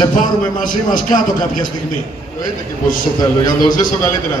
Σε πάρουμε μαζί μας κάτω κάποια στιγμή. Εννοείται και πόσο το θέλω, για να το ζήσω καλύτερα.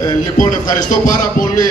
Ε, λοιπόν, ευχαριστώ πάρα πολύ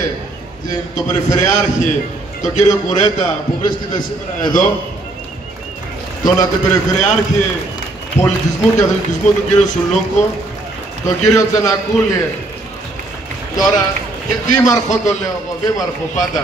την- τον Περιφερειάρχη, τον κύριο Κουρέτα που βρίσκεται σήμερα εδώ, τον Αντιπεριφερειάρχη Πολιτισμού και Αθλητισμού, τον κύριο Σουλούκο, τον κύριο Τζανακούλη, τώρα και δήμαρχο το λέω εγώ, δήμαρχο πάντα.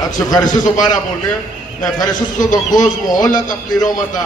Να τους ευχαριστήσω πάρα πολύ. Να ευχαριστήσω τον κόσμο, όλα τα πληρώματα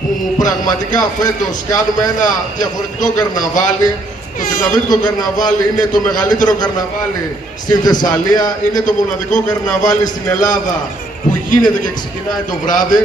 που πραγματικά φέτος κάνουμε ένα διαφορετικό καρναβάλι. Το Τριναβίτικο καρναβάλι είναι το μεγαλύτερο καρναβάλι στην Θεσσαλία. Είναι το μοναδικό καρναβάλι στην Ελλάδα που γίνεται και ξεκινάει το βράδυ.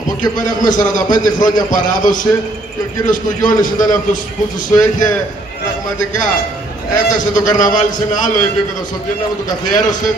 Από εκεί πέρα έχουμε 45 χρόνια παράδοση και ο κύριος Κουγιώνης ήταν αυτός που τους το είχε πραγματικά έφτασε το καρναβάλι σε ένα άλλο επίπεδο στο Δύναμο, το καθιέρωσε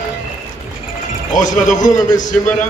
ώστε να το βρούμε εμείς σήμερα.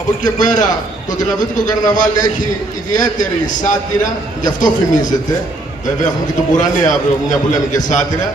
Από εκεί και πέρα το Τριναβίτικο Καρναβάλι έχει ιδιαίτερη σάτυρα, γι' αυτό φημίζεται. Βέβαια έχουμε και τον Μπουρανί αύριο, μια που λέμε και σάτυρα.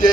Και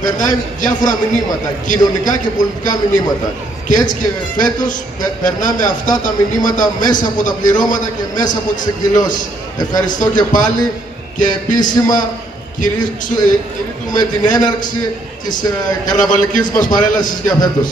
περνάει διάφορα μηνύματα, κοινωνικά και πολιτικά μηνύματα. Και έτσι και φέτος πε- περνάμε αυτά τα μηνύματα μέσα από τα πληρώματα και μέσα από τις εκδηλώσεις. Ευχαριστώ και πάλι και επίσημα κηρύξου- ε, κηρύττουμε την έναρξη της ε, καρναβαλικής μας παρέλασης για φέτος.